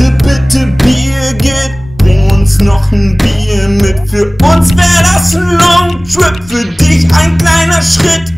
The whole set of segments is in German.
bitte Birgit, bring uns noch ein Bier mit. Für uns wär das ein Long Trip, für dich ein kleiner Schritt.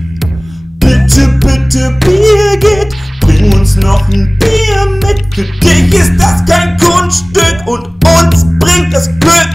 Bitte, bitte Birgit, bring uns noch ein Bier mit. Für dich ist das kein Kunststück und uns bringt das Glück.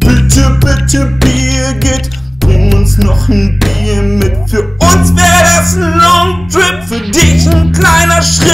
Bitte, bitte Birgit, bring uns noch ein Bier mit. Für uns wär das ein Long Trip, für dich ein kleiner Schritt.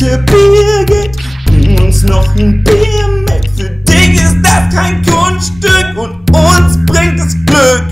Bitte Birgit, bring uns noch ein Bier mit. Für dich ist das kein Kunststück und uns bringt es Glück.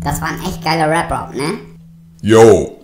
Das war ein echt geiler Rap-Rock, ne? Yo,